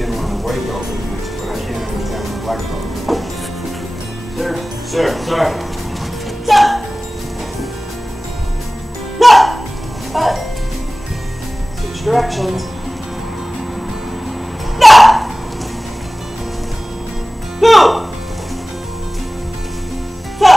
Sir. I can understand when the white belt is mixed, but I can't understand when the black belt is mixed. Sir. Sir. Sir. Sir. No. But. Switch directions. No. No. Sir.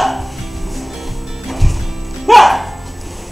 No.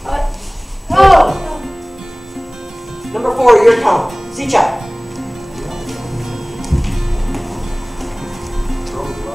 Uh, no. Number four, your count. Sicha. Uh,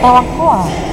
ketawa kuah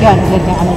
كانوا لنا على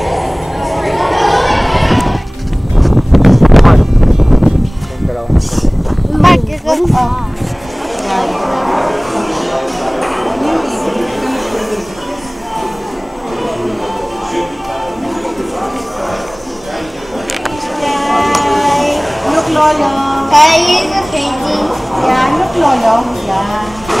Loyang.